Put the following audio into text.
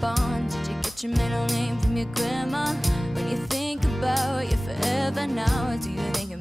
bond? Did you get your middle name from your grandma? When you think about you forever now, do you think